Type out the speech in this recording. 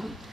Mm-hmm.